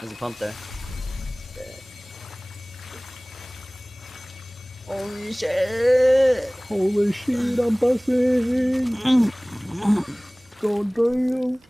There's a pump there. Holy shit! Holy shit, I'm busting! God damn!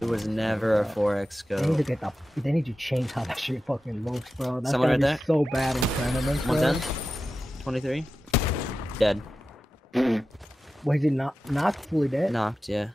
It was never a 4x They need to get the. They need to change how that shit fucking looks, bro. That's Someone gotta right be so bad in tournaments, bro. 110? 23? Dead. Was he not not fully dead? Knocked, yeah.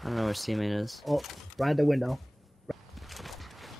I don't know where teammate is. Oh, right at the window.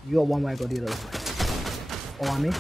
You got one way, oh, I go the other way. Oh, on me?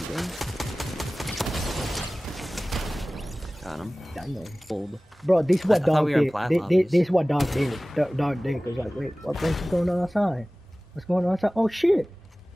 Got him. Damn. Old. Bro, this is what I dog we did. plat Thi- thi- This, is what dog did. Dog, dog did. Cause like, wait, what is going on outside? What's going on outside? Oh shit!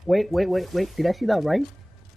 Wait, wait, wait, wait. Did I see that right?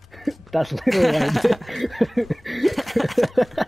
That's literally what I did.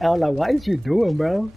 I was like, what is you doing, bro?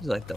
He's like. The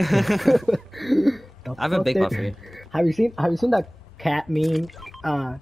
I have a big one for you. Have you seen Have you seen that cat meme? Uh,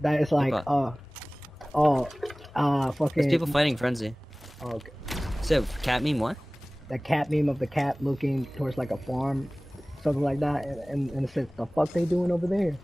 that is like, What? uh, oh, uh, fucking. There's people fighting frenzy. oh, okay. So, cat meme what? the cat meme of the cat looking towards like a farm, something like that, and, and, and it says, "The fuck they doing over there?"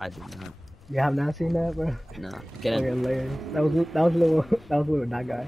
I did not. You have not seen that, bro? No. Get Fucking in. hilarious. That was that was little that was little that guy.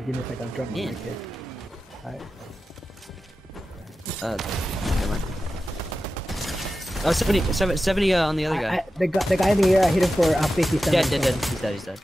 If you just like I'm drunk Yeah. Alright. Uh, never mind. Oh, 70, 70, 70 uh, on the other I, guy. I, the guy the guy in the air, I hit him for uh, 57. Dead, dead, dead. He's dead, he's dead.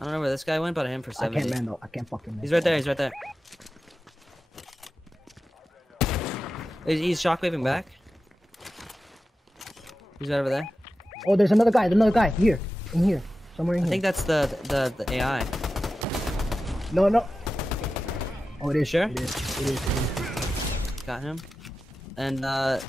I don't know where this guy went, but I hit him for 70. I 70. can't man though. I can't fucking man. He's right there, he's right there. He's, shockwaving back. He's right over there. Oh, there's another guy. There's another guy here, in here, somewhere in I here. think that's the the, the AI. No, no. Oh, it is. Sure? It is. It is. It is. Got him. And uh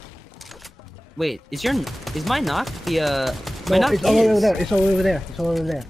wait, is your is my knock the uh my No, knock it's all over there. It's all over there. It's all over there.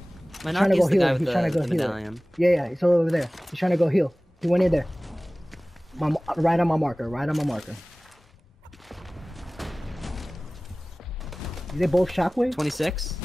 my knock to is go the heal, guy he's the, trying to go the heal. medallion. Yeah, yeah. It's all over there. He's trying to go heal. He went in there. My right on my marker. Right on my marker. They both shockwave. 26?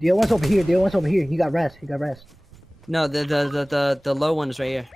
The other one's over here. The other one's over here. He got rest. He got rest. No, the the, the the the low one is right here.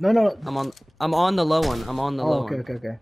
No, no. I'm on I'm on the low one. I'm on the Oh, low okay, one. Okay, okay, okay.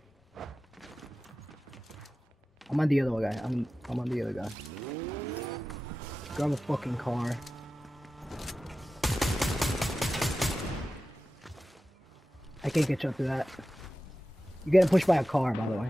I'm on the other guy. I'm I'm on the other guy. Grab a fucking car. I can't get you up to that. You're getting pushed by a car, by the way.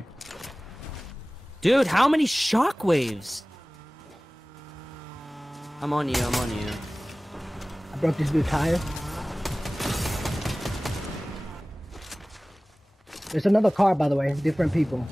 Dude, how many shockwaves? I'm on you, I'm on you. I broke this dude's tire. There's another car, by the way. Different people.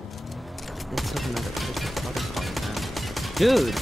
It's such another, such another car, man. Dude!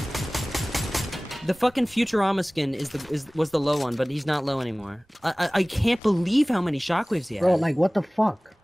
The fucking Futurama skin is the is was the low one, but he's not low anymore. I I, I can't believe how many shockwaves he has. Bro, like, what the fuck?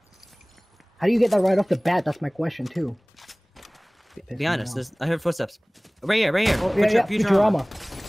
How do you get that right off the bat? That's my question, too. Be- be honest, I heard footsteps. Right here, right here. Oh, yeah, Futur- yeah, Futurama.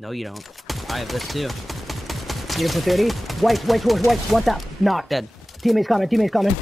No, you don't. I have this too. For 30? White, white horse, white, one tap. Knock. Dead. Teammates coming, teammates coming.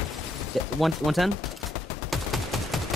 De- One, 110?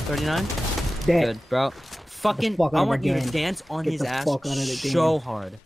39? Dead. Good, bro. Fucking, fuck I want you to dance on Get his ass fuck out of the so hard.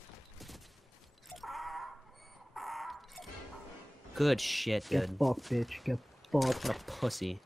Good shit, Get good. fucked, bitch. Get fucked. What a pussy.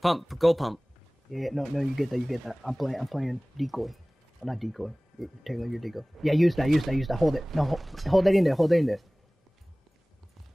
Pump, go pump. Yeah, no, no, you get that, you get that. I'm playing, I'm playing decoy. Well, not decoy. Taking your decoy. Yeah, use that, use that, use that. Hold it. No, hold, hold that in there, hold that in there.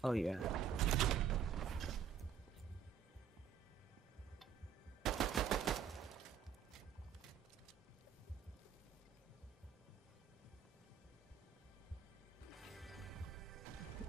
Oh yeah.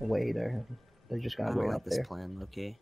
Way there. They just I gotta don't wait like up this there. plan, Loki.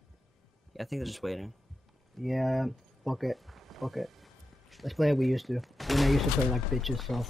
Yeah, I think they're just waiting. Yeah, fuck it. Fuck it. Let's play like we used to. When I used to play like bitches, so.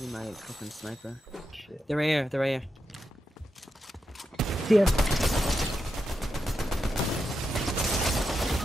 We might fucking sniper. Shit. They're right here. They're right here. See ya.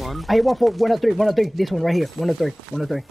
One. I hit one four, one of three, one of three. This one right here. One of three, one of three.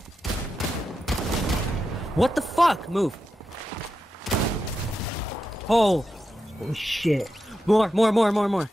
What the fuck? Move. Oh, Oh shit. more, more, more, more, more.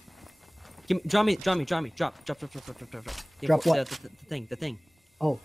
Give me, draw me, draw me, draw me, drop, drop, drop, drop, drop, drop, drop. Yeah, drop what? The, the, the thing, the thing. Oh.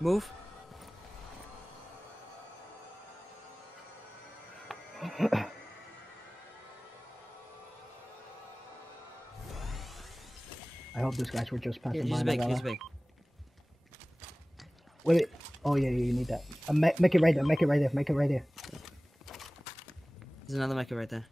Move. I hope these guys were just passing yeah, by. Big, he's big. Wait. Oh yeah, yeah, you need that. Uh, make, make it right there. Make it right there. Make it right there. There's another make it right there.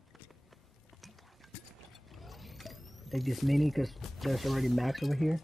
Take this mini because there's already max over here.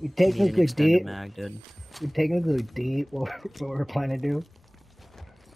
We You need an technically did. mag, dude. We technically did what, what we're planning to do.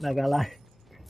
Not gonna lie.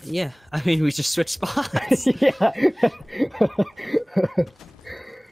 Yeah, I mean we just switched spots. yeah.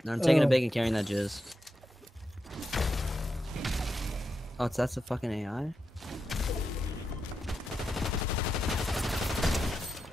No, I'm taking Oh. a big and carrying that jizz. Oh, it's that's a fucking AI.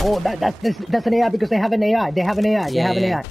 Oh, that that's that's, that's an AI because they have an AI. They have an AI. They Yeah, have an. AI.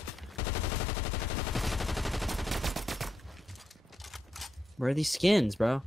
Where are these skins, bro?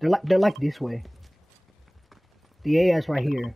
They're like they're like this way. The AI is right here.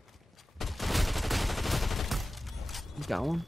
You got one?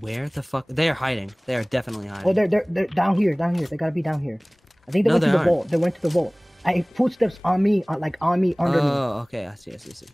Where the fuck? They are hiding. They are definitely hiding. Oh, they're they're they're down here, down here. They gotta be down here. I think they No, went to they the aren't. vault. They went to the vault. I footsteps on me, on, like on me, under me. oh, okay. I see. I see. I see.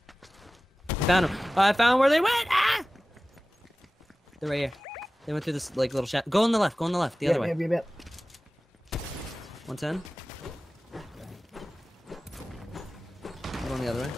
Found them. I found where they went. Ah! They're right here. They went through this like little shadow. Go on the left. Go on the left. The yeah, other way. yeah, yeah, yeah. 110. Go on the other way.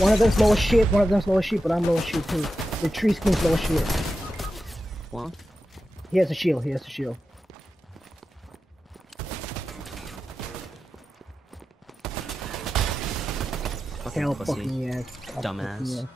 One of them's low as shit. One of them's low as shit, but I'm low as shit too. The tree skin's low as shit. One. He has a shield. He has a shield. Fucking Hell, pussy. fucking yes. Dumbass.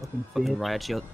Fucking Fucking riot shield.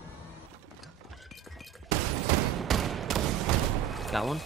Got one.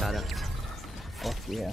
Got it. Fuck yeah.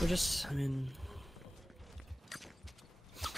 We're just, I mean...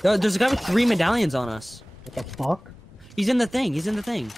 There's a guy with three medallions on us. What the fuck? He's in the thing. He's in the thing.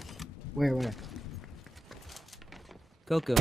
Where, where? Coco.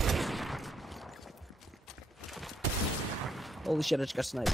Holy shit, I just got sniped.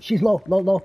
She's low, low, low.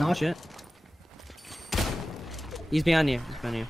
Not Shit. He's behind you. He's behind you.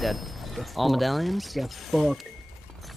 Dead. Get All fucked. medallions? Get fucked.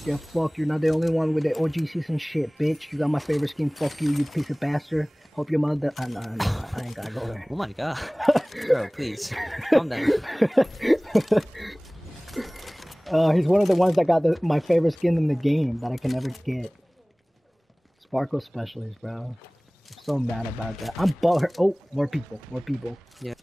Get fucked. You're not the only one with the OG season shit, bitch. You got my favorite skin. Fuck you, you piece of bastard. Hope your mother. Uh, no, no, I ain't gotta go there. Oh my god. Bro, please. Calm down. Uh, he's one of the ones that got the, my favorite skin in the game that I can never get. Sparkle specialist, bro. I'm so mad about that. I'm butthurt. Oh, more people. More people. Yeah.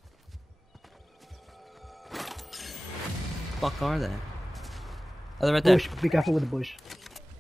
Fuck are they? Oh, they're right there. Bush. Be careful with the bush.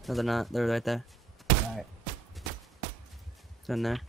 No, they're not. They're right there. Alright. In there.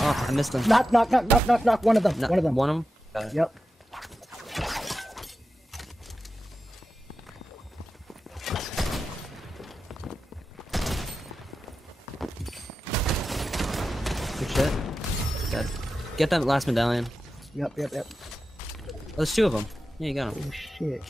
Oh, I missed them. Knock, knock, knock, knock, knock, knock. One of them. No, one of them. One of them? Got. Yep. Good shit. Dead. Get that last medallion. Yep, yep, yep. Oh, there's two of them. Yeah, you got them. Oh shit.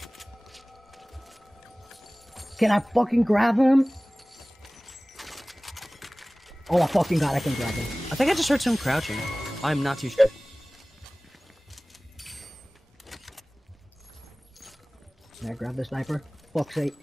Can I fucking grab him? Oh, I fucking god, I can grab him. I think I just heard someone crouching. I'm not too sure. Can I grab the sniper? Fuck's sake.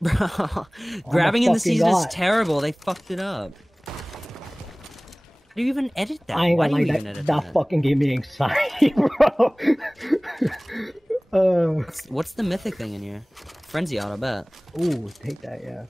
Bro, grabbing in the fucking season is terrible. They fucked it up. How do you even edit that? I ain't Why gonna do you lie, even that, edit that that? fucking gave me anxiety, bro. uh, What's, what's the mythic thing in here? Frenzy auto, bet. ooh, take that, yeah.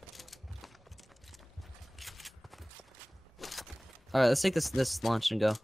All right, let's take this this launch and go.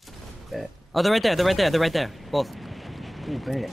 Bet. Oh, they're right there. They're right there. They're right there. Both. Ooh, bet.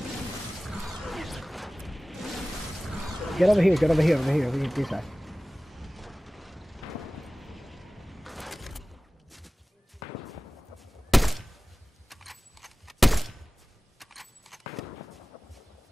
Get over here, get over here, over here, over here, this side.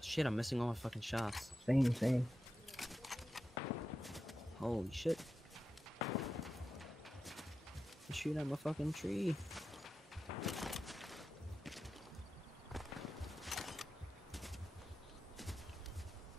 Shit, I'm missing all my fucking shots. Same, same. Holy shit shoot at my fucking tree.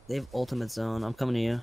They have ultimate zone. I'm coming to you.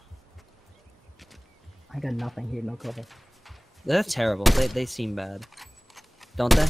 I got nothing here, no cover. They're terrible. They they seem bad. Don't they?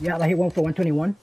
Yeah, I hit one for 121.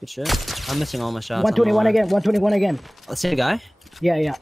Good shit. I'm missing all my shots. 121 on again, 121 again. Same guy? Yeah, yeah.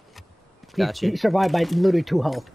He, you. he survived by literally two health.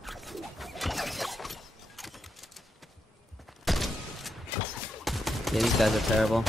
Yeah, these guys are terrible.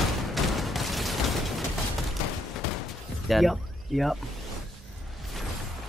Dead. Yep, yep.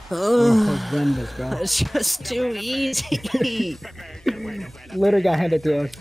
Horrendous, bro. it's just too easy. Literally got handed to us.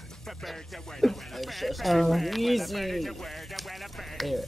Uh, easy.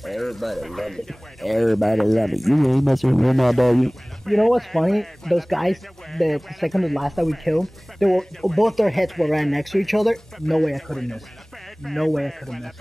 Everybody love it. Everybody love it. You ain't messing with my dog. you know what's funny? Those guys, the second to last that we killed, they were both their heads were right next to each other. No way I could have missed. No way I could have missed.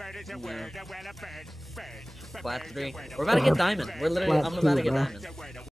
Plat three. We're about to get diamond. We're literally. Plat I'm about to get bro. diamond.